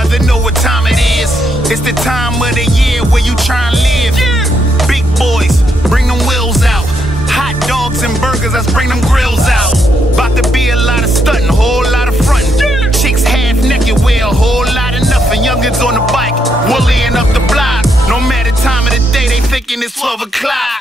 other know what time it is. It's the time of the year where you try and live. Yeah. Big boys, bring them wheels out. Hot dogs and burgers, let's bring them grills out. About to be a lot of stunting, whole lot of fronting. Yeah. Chicks half naked, wear a whole lot of nothing. Youngins on the bike, woollying up the block. No matter time of the day, they thinking it's 12 o'clock.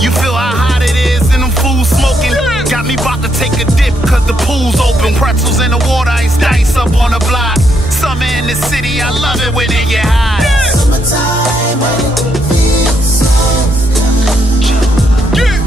You feel high? Got me about to take a dip cause the pool's open. Pretzels in the water, ice dice up on the block. Summer in the city, I love it when they get high. Summertime when it feels so good.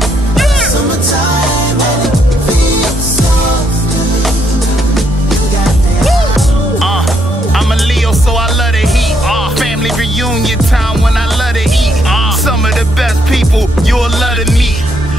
Summertime when it feels so good. You got me Uh, I'm a Leo, so I love the heat. Uh, family reunion time when I love to eat. Uh, some of the best people you'll love to meet.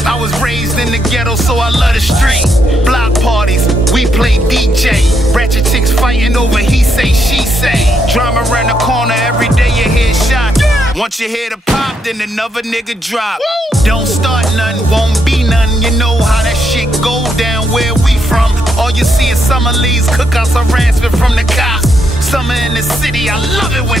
I was raised in the ghetto, so I love the street. Block parties, we play DJ. Ratchet chicks fighting over he say, she say. Drama around the corner, every day you hear shots. Once you hear the pop, then another nigga drop. Don't start none, won't be none. You know how that shit go down where we from. All you see is summer leaves, cookouts rasping from the cops. Summer in the city, I love it when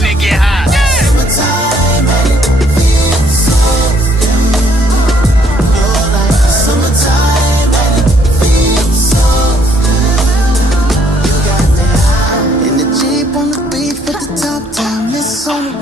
they get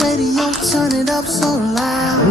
radio, turn it up so loud.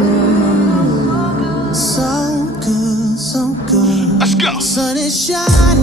So good, so good. Let's go. Sun is shining